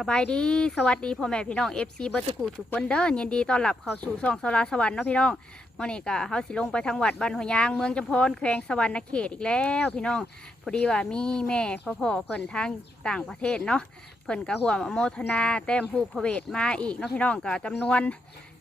สบายดีสวัสดีพ่อแม่พี่น้อง FC เบิร์ตุกูทุกคนเด้อยินดีต้อนรับเข้าสู่ช่องสลาสวรรค์เนาะพี่น้องวันนี้ก็เฮาสิลงไปทางวัดบ้านหัวยางเมืองจำพรแขวงสวรรณเขตอีกแล้วพี่น้องพอดีว่ามีแม่พ่อพ่อเพิ่นทางต่างประเทศเนาะเพิ่นก็ห่วมอโมทนาแต้มหูพระเวทมาอีกเนาะพี่น้องก็จำนวน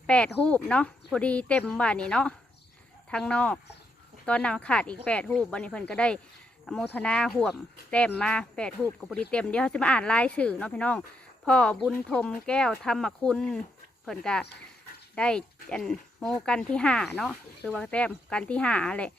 แปดหูปเนาะพอดีเต็มบ้านนี้เนาะทางนอก ตอนนั้นขาดอีกแปดหูปวันนี้เพิ่นก็ได้อโมทนาห่วมเต็มมาแปดหูปกับพอดีเต็มเดี๋ยวเราจะมาอ่านรายชื่อเนาะพี่น้อง พ่อบุญทมแก้วธรรมคุณเพิ่นก็ได้อันโมกันที่ห้าเนาะหรือว่าแต้มกันที่ห้าแหละ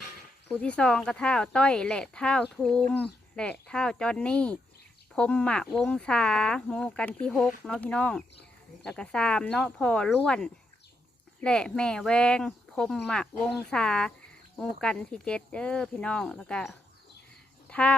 ผู้ที่สองก็เท่าต้อยและเท่าทูมและเท่าจอนนี่พมมะวงศาโมกันที่หกเนาะพี่น้อง แล้วก็สามเนาะพ่อล้วน และแม่แวงพมมะวงศาโมกันที่เจ็ดเด้อพี่น้องแล้วก็เท่า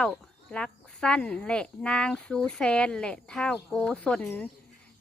ลัก สั้นและนางซูแซนและเท่าโกศล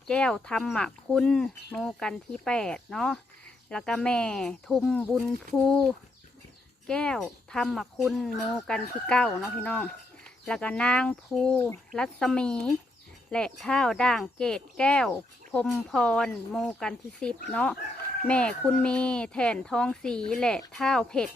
แก้วธรรมคุณโมกันที่แปดเนาะแล้วก็แม่ทุมบุญภูแก้วธรรมคุณโมกันที่เก้าเนาะพี่น้อง แล้วก็นางภูรัศมี และเท่าด่างเกตแก้วพรมพรโมกันที่สิบเนาะแม่คุณเมแทนทองสีและเท่าเผ็ด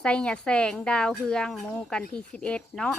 ไซยาแสงดาวเฮืองโมกันที่สิบเอ็ดเนาะ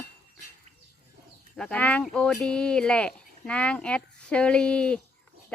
แล้วก็นางโอดีและ นางแอดเชอรี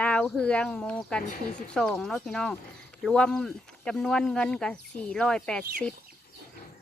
ดาวเฮืองโมกันทีสิบสองเนาะพี่น้อง รวมจำนวนเงินกับสี่ร้อยแปดสิบ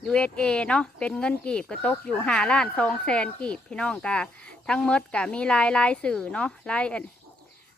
USA เนาะเป็นเงินกีบกระตกอยู่หาล้านสองแสนกีบพี่น้องกะทั้งหมดกะมีลายลายสื่อเนาะลาย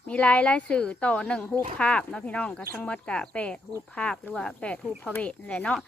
มีลายลายสื่อต่อหนึ่งรูปภาพเนาะพี่น้องกะทั้งหมดกะแปดรูปภาพหรือว่าแปดรูปพระเวทแหละเนาะ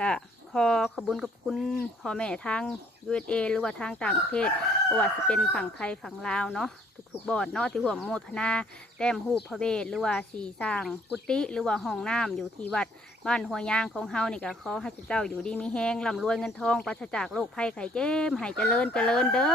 ก็ ขอขอบุญกับคุณพ่อแม่ทาง USA หรือว่าทางต่างประเทศว่าจะเป็นฝั่งไทยฝั่งลาวเนาะทุกๆบอดเนาะที่ห่วมโมทนาแต้มหูพระเวทหรือว่าสีสร้างกุฏิหรือว่าห้องน้ำอยู่ที่วัดบ้านหัวยางของเฮานี่ก็ขอให้เจ้าอยู่ดีมีแห้งร่ำรวยเงินทองปราศจากโรคภัยไข้เจ็บให้เจริญเจริญเด้อ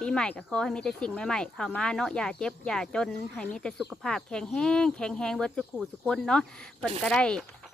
ปีใหม่ก็ขอให้มีแต่สิ่งใหม่ๆเข้ามาเนาะอย่าเจ็บอย่าจนให้มีแต่สุขภาพแข็งแรงแข็งแรงเบิดสุขูสุขคนเนาะเพิ่นก็ได้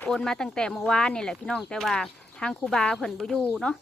โอนมาตั้งแต่เมื่อวานนี่แหละพี่น้องแต่ว่า ทางครูบาเพิ่นบ่อยู่เนาะ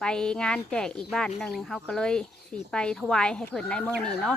ไปงานแจกอีกบ้านหนึ่งเขาก็เลยสีไปถวายให้เพิ่นในเมื่อนี้เนาะ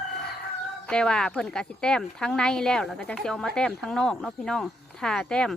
แต่ว่าเพิ่นก็สิแต้มทั้งในแล้วแล้วก็จะสิเอามาแต้มทั้งนอกเนาะพี่น้องถ้าแต้ม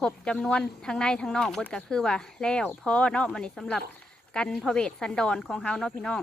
ครบจำนวนทั้งในทั้งนอกเบิดก็คือว่าแล้วพอเนาะมันนี้สำหรับกันพระเวทสันดรของเฮาเนาะพี่น้อง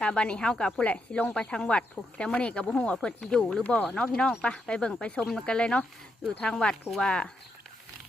กาบันนี้เฮากับผู้แหละสิลงไปทางวัดผู้แต่เมื่อนี้กับบุหัวเพิ่นสิอยู่หรือบ่เนาะพี่น้องไปะไปเบิ่งไปชมกันเลยเนาะอยู่ทางวัดผู้ว่า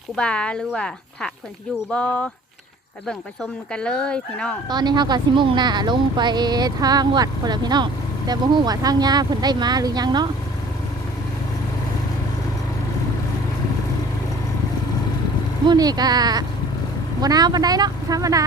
ครูบาหรือว่าพระเพิ่นสิอยู่บ่ไปเบิ่งไปชมกันเลยพี่น้อง ตอนนี้เฮาก็สิมุ่งหน้าลงไปทางวัดพุ่นละพี่น้อง แต่บ่ฮู้ว่าทางยาเพิ่นได้มาหรือยังเนาะมื้อนี้ก็บ่หนาวปานใดเนาะธรรมดา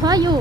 พออยู่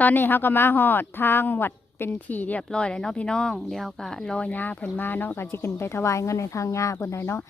ตอนนี้เขาก็มาหอดทางวัด เป็นที่เรียบร้อยแล้วเนาะพี่น้อง เดี๋ยวก็รอย่าเพิ่นมาเนาะก็จะขึ้นไปถวายเงินในทางย่าเพิ่นได้เนาะ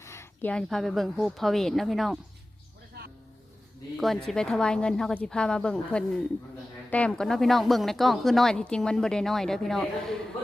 เดี๋ยวจะพาไปเบิ่งภูพระเวทเนาะพี่น้องก่อนสิไปถวายเงินเขาก็สิพามาเบิ่งเพิ่นแต้มก่อนเนาะพี่น้องเบิ่งในกล้องคือน้อยที่จริงมันบ่ได้น้อยเด้อพี่น้อง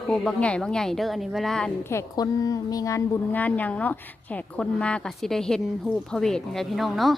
ภูบักใหญ่บักใหญ่เด้ออันนี้เวลาอันแขกคนมีงานบุญงานหยังเนาะแขกคนมาก็สิได้เห็นภูพระเวทนี่แหละพี่น้องเนาะ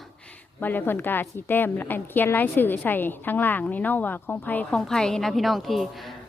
บัดเลยเพิ่นกาสีแต้มอันเขียนรายชื่อใส่ทั้งหล่างนี่เนาะว่าของไผของไผนะพี่น้องที่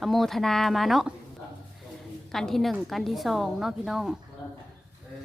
อโมทนามาเนาะกันที่หนึ่งกันที่สองเนาะพี่น้อง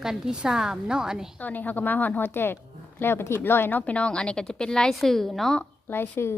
กันที่สามเนาะอันนี้ตอนนี้เขาก็มาหอนหอแจกแล้วไปนทิบร้อยเนาะพี่น้อง อันนี้ก็จะเป็นรายชื่อเนาะรายชื่อ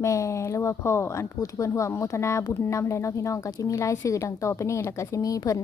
แม่หรือว่าพ่ออันผู้ที่เพิ่นห่วมโมทนาบุญนำเลยเนาะพี่น้องก็จะมีรายชื่อดังต่อไปนี้แล้วก็จะมีเพิ่น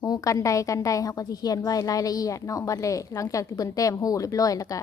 หมูกันใดกันใดเขาก็จะเขียนไว้รายละเอียดเนาะบัดเลยหลังจากที่เพิ่นแต้มหูเรียบร้อยแล้วก็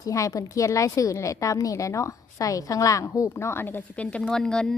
ที่ให้เพิ่นเขียนรายชื่อแหละตามนี่แหละเนาะใส่ข้างล่างหูเนาะอันนี้ก็จะเป็นจำนวนเงิน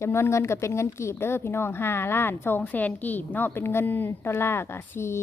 จำนวนเงินก็เป็นเงินกีบเด้อพี่น้องห้าล้านสองแสนกีบเนาะเป็นเงินดอลลาร์ก็สี่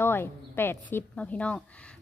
ร้อยแปดสิบเนาะพี่น้อง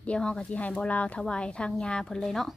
เดี๋ยวเขาก็จะให้บอลาวถวายทางยาเพิ่นเลยเนาะ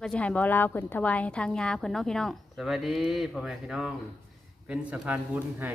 ก็จะให้บอลาวเพิ่นถวายทางยาเพิ่นเนาะพี่น้อง สวัสดีพ่อแม่พี่น้อง เป็นสะพานบุญให้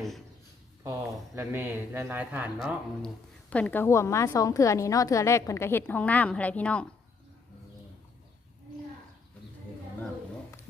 พ่อและแม่และหลายท่านเนาะมื้อนี้เพิ่นก็ห่วมมาสองเถื่อนี่เนาะเถื่อแรกเพิ่นก็เฮ็ดห้องน้ำอะไรพี่น้อง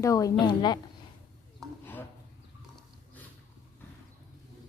โดยแม่นและ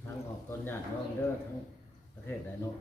ทั้งออกต้นหยาดเนาะเด้อทั้งประเทศได้เนาะ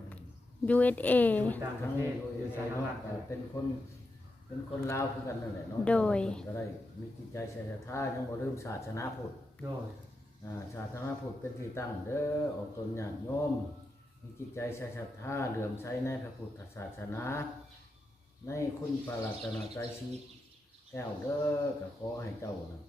USA อยู่ต่างประเทศอยู่สหรัฐเอ่อเป็นคน เป็นคนลาวคือกันนั่นแหละเนาะโดยเพิ่นก็ได้มีจิตใจเสียศรัทธายังบ่ลืมศาสนาพุทธ โดยอ่าศาสนาพุทธเป็นที่ตั้งเด้อออกตนญาติโยมมีจิตใจเสียศรัทธาเหลื่อมใสในพระพุทธศาสนา ในคุณปรัตนาใจชีแก้วเด้อก็ขอให้เจ้านะ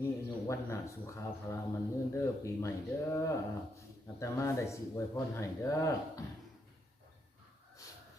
มีอายุวันนะสุขาพรามันยืนเด้อปีใหม่เด้ออาตมาได้สิอวยพรให้เด้อ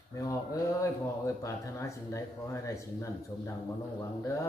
ไม่ออกเอ้ยพอเอ้ยปรารถนาสิ่งใดขอให้ได้สิ่งนั้นสมดังมโนหวังเด้อ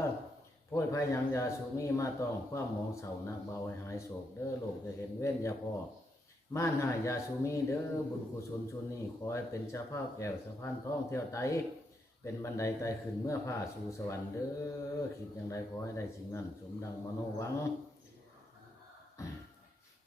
โพยพายังยาสุมีมาต้องความมองเสาหนักเบาให้หายโศกเด้อโลกจะเห็นเว้นยาพอม่านหายยาสุมีเด้อบุญกุศลชนนี้ขอให้เป็นเจ้าภาพแก้วสะพานท่องเที่ยวไต เป็นบันไดไต่ขึ้นเมื่อผ้าสู่สวรรค์เด้อคิดอย่างไรขอให้ได้สิ่งนั้น สมดังมโนหวัง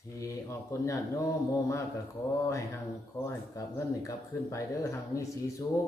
ที่ออกคนญาติโยมโมมากก็ขอให้หังขอให้กลับเงินนี่กลับขึ้นไปเด้อหังมีสีสุข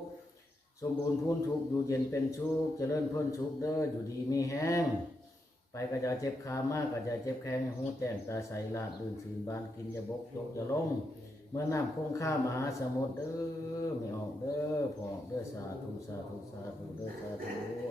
สมบูรณ์พูนทุกอยู่เย็นเป็นสุขเจริญเพ้นสุขเด้ออยู่ดีมีแห้งไปก็จะเจ็บขามากก็จะเจ็บแข้งหูแจ้งตาใสลาดดื่นสื่นบานกินยาบกยกยาลง เมื่อน้ำคงข้ามหาสมุทรเด้อไม่ออกเด้อพอกเด้อสาธุสาธุสาธุเด้อสาธุ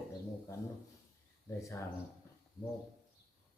ได้โมกันได้สร้างโมก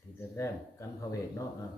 ที่จะแรงกันพระเวทเนาะอะ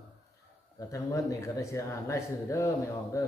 ทั้งหมดนี่ก็ได้เชื่ออ่านไล่สื่อเด้อไม่ออกเด้อ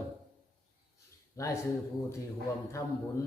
ไล่สื่อผู้ที่ห่วมทำบุญ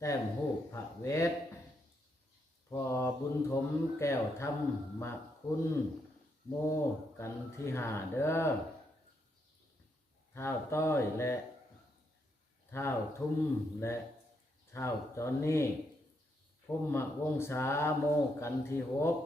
แต้มหูพระเวทพอบุญถมแก้วทำมักคุณโมกันที่หาเด้อ ท้าต้อยและเท้าทุ่มและเท้าจอนนี่พุ่มมักวงศาโมกันที่หก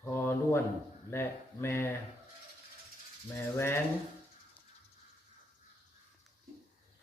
พอล้วนและแม่ แม่แหวง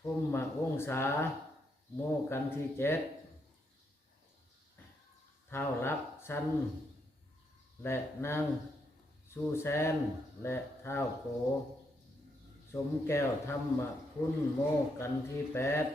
พุ่มมักวงศาโมกันที่เจ็ดเท้ารับสั้นและนางชูแซนและเท้าโก สมแก้วธรรมคุณโมกันที่แปด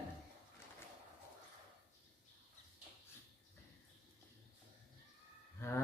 หา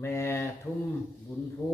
แม่ทุ่มบุญภู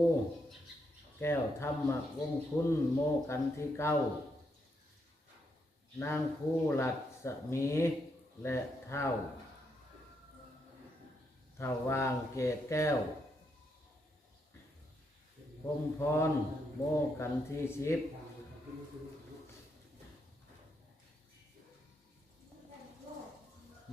แก้วธรรมวงคุณโมกันที่เก้านางคู่หลัดสมีและเท้าเท่าวางเกตแก้ว พงพร โมกันที่สิบ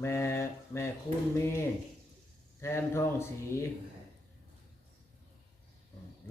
แม่แม่คุณมี แทนท้องสี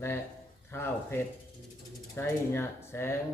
และข้าวเผ็ดไส้หยะแสง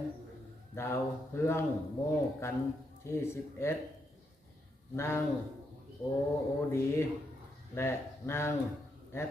ดาวเฮืองโมกันที่สิบเอ็ดนางโอโอดี และนางแอด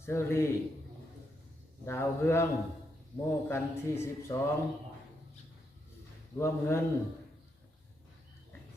เซอรี่ ดาวเฮืองโมกันที่สิบสองรวมเงิน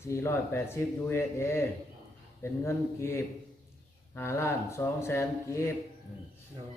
480 USA เป็นเงินกีบ5ล้าน2แสนกีบอืมโดย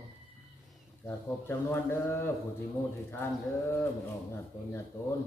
ก็ครบจำนวนเด้อผู้ที่มูที่ทานเด้อมันออกงานตนญาติตน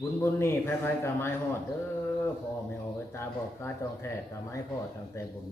บุญบุญนี่ไผๆกะไม้หอดเด้อพ่อแม่ออกไปตาบอกกาจองแท้กะไม้พ่อตั้งแต่บุญ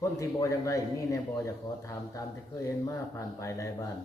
คนที่บ่จังได้นี่ในบ่จะขอถามตามที่เคยเห็นมาผ่านไปหลายบ้าน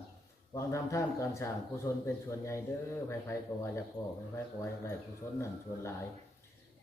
วังทำท่ามการสร้างกุศลเป็นส่วนใหญ่เด้อไผๆก็ว่าจะขอไผๆก็ว่าจะได้กุศลนั่นส่วนหลาย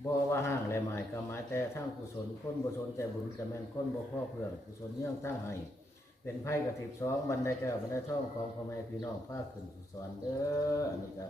บ่ว่าห้างและหมายก็หมายแต่ทั้งกุศลคนบ่สนใจบุญก็แม่นคนบ่พ่อเพื่องกุศลเนื่องตั้งให้เป็นไพ่กระถิบสองบันไดแก้วบันไดท่องของพ่อแม่พี่น้องภาคขึ้นกุศลเด้ออันนี้ก็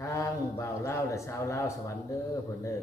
ทางบ่าวเล่าและสาวเล่าสวรรค์เด้อเพิ่นเด้อ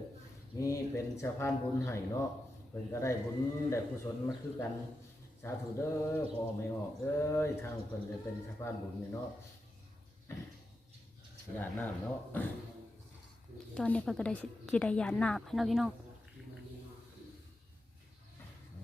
มีเป็นสะพานบุญให้เนาะ พิ่นก็ได้บุญได้กุศลมาคือกันสาธุเด้อพ่อไม่ออกเด้อทางเพิ่นจะเป็นสะพานบุญนี่เนาะญาติน้ำเนาะตอนนี้เพิ่นก็ได้สิสิได้ยานน้ำให้เนาะพี่น้อง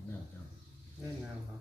น้ำครับเรื่องงามครับ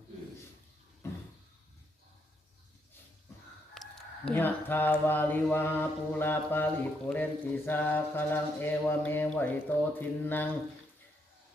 ยะทาวาลิวาปูลาปาลิโกเรนติสาคลังเอวเมวัยโตทินนัง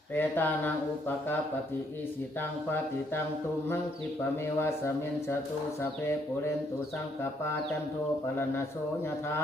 เปตานังอุปกาปฏิอิสิตังปฏิตังตุมหังคิปะเมวะสะเมนสตุสเพปุเรนตุสังกปาจันโทปรณโสยถา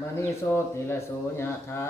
มณีโสติลโสยถา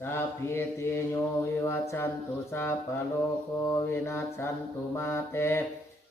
สาพีติโยวิวัชันตุสาปโลโควินัสสันตุมาเต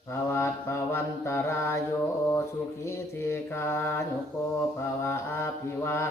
ภวัตภวันตรายโยสุขีทีคานุโกภวะอาภิวา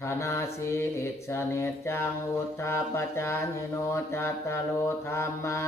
ธนาสีลิสเนจังอุทธาปจานิโนจัตตาโลธรรมา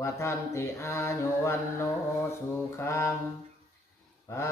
วัฏันติอายุวันโนสุขังปา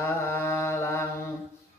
ลัง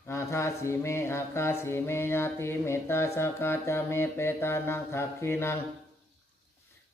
อาทาสิเมอากาสิเมยาติเมตตาสกาจเมเปตานังทักขินัง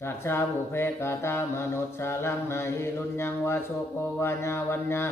ตัชชาบุเพกาตามนุษย์สาลังนาหิรุญญังวาสุโกวาญาวัญญา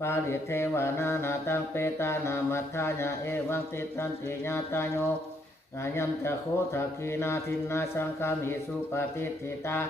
ปาลิเทวานานาตังเปตานามัทธาญาเอวังติตันติญาตาโยอายัมจะโคทักีนาทินนาสังคามิสุปฏิทิตา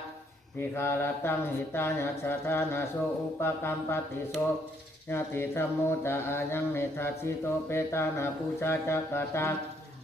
ทิคาลตังหิตาญาชาธานาโสอุปกัมปติโสญาติธรรมโมจะอายังเนทัชิโตเปตานาปูชาจักกตา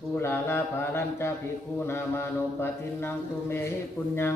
กุลาลาภาลันจะภิกขุนามานุปทินังตุเมหิปุญญัง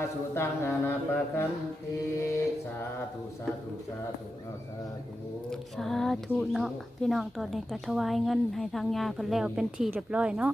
าสุตังนานาปะกันติสาธุสาธุสาธุเอาสาธุสาธุเนาะพี่น้องตอนนี้ก็ถวายเงินให้ทางยาเพิ่นแล้วเป็นทีเรียบร้อยเนาะ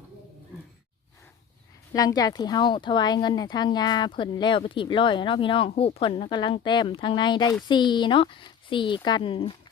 หลังจากที่เฮาถวายเงินให้ทางยาเพิ่นแล้วไปทีบร้อยเนาะพี่น้องหูเพิ่นกำลังแต้มทางในได้สี่เนาะสี่กัน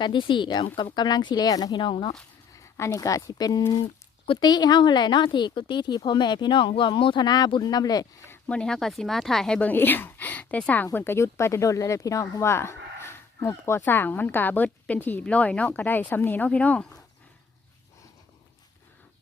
กันที่สี่ก็กำลังสีแล้วนะพี่น้องเนาะอันนี้ก็สิเป็นกุฏิเฮาหั่นแหละเนาะที่กุฏิที่พ่อแม่พี่น้องร่วมโมทนาบุญนำเลย มื้อนี้เฮาก็สิมาถ่ายให้เบิ่งอีก แต่สร้างเพิ่นก็หยุดไปแต่ดนแล้วเลยพี่น้องเพราะว่างบก่อสร้างมันกาเบิดเป็นถีบร้อยเนาะก็ได้ซ้ำนี้เนาะพี่น้อง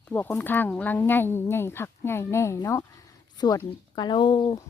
ตัวค่อนข้างลังใหญ่ใหญ่คักใหญ่แน่เนาะส่วนกะโล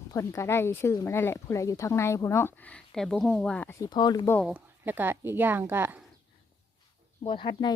เพิ่นก็ได้ชื่อมาได้แหละผู้ใดอยู่ทางในผู้เนาะแต่บ่ฮู้ว่าสิพ่อหรือบ่แล้วก็อีกอย่างก็บ่ทันได้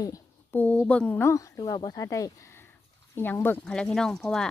ปูเบิ่งเนาะหรือว่าบ่ทันได้อิหยังเบิ่งอะไรพี่น้องเพราะว่า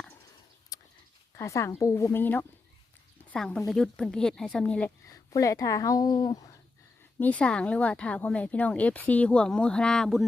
ค่าสร้างปูบ่มีเนาะสร้างเพิ่นก็ยุดเพิ่นก็เฮ็ดให้ซ้ำนี้แหละผู้ใดถ้าเฮามีสร้างหรือว่าถ้าพ่อแม่พี่น้องเอฟซีห่วงโมทนาบุญ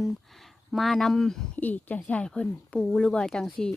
มานำอีกจังสิใช่เพิ่นปูหรือว่าจังสี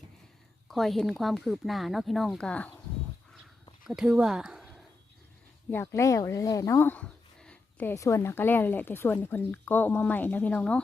คอยเห็นความคืบหน้าเนาะพี่น้องก็ก็ถือว่า อยากแล้วแหละเนาะแต่ส่วนนะก็แล้วแหละ แต่ส่วนที่เพิ่นก็มาใหม่นะพี่น้องเนาะ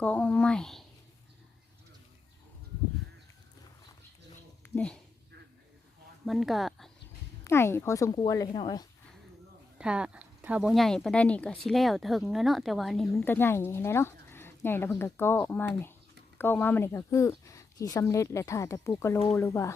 ก็มาใหม่นี่ มันก็ใหญ่พอสมควรเลยพี่น้องเอ้ยถ้าถ้าบ่ใหญ่ไปานใดนี่ก็สิแล้วถึงแล้วเนาะแต่ว่านี่มันก็ใหญ่แล้วเนาะใหญ่แล้วเพิ่นก็กาะออกมานี่เกาะออกมามันนี่ก็คือสิสำเร็จแล้วถ้าแต่ปูกะโลหรือว่า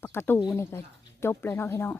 ปากกระตูนี่ก็จบแล้วเนาะพี่น้อง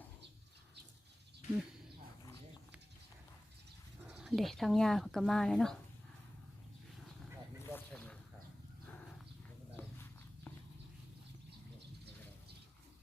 เด็กทางยาเพิ่นก็มาแล้วเนาะ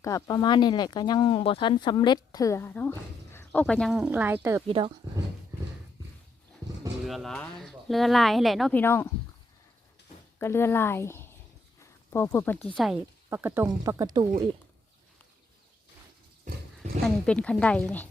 ก็ประมาณนี้แหละก็ยังบ่ทันสำเร็จเถื่อเนาะโอ้ก็ยังหลายเติบอยู่ดอก เรือหล้ายเรือลายนั่นแหละเนาะพี่น้อง ก็เรือลายพอเพื่อปฏิใส่ปากกระตงปากกระตูอีกอันนี้เป็นคันไดเลย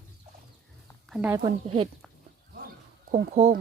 คันไดบนเห็ดโค้งโค้ง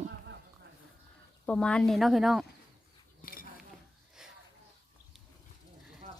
ๆประมาณนี้เนาะพี่น้อง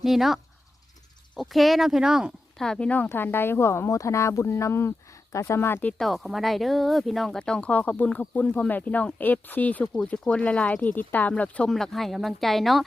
นี่เนาะ โอเคนะพี่น้อง ถ้าพี่น้องทานใดห่วโมทนาบุญนำก็สามารถติดต่อเข้ามาได้เด้อพี่น้องก็ต้องขอขอบคุญขอบคุณพ่อแม่พี่น้องเอฟซีสุขุจุคนหลายที่ติดตามรับชมหลักให้กำลังใจเนาะ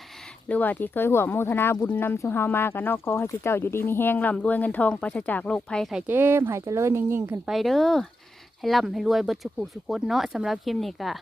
หรือว่าที่เคยห่วโมทนาบุญนำชุมเฮามากันเนาะขอให้เจ้าอยู่ดีมีแห้งร่ำรวยเงินทองปราศจากโรคภัยไข้เจ็บให้เจริญยิ่งๆขึ้นไปเด้อให้ร่ำให้รวยเบิดสุขุสุคนเนาะสำหรับคลิปนี้ก็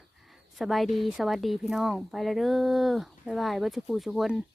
สบายดีสวัสดีพี่น้อง ไปแล้วเด้อบ๊ายบายเบิดสุขุสุคน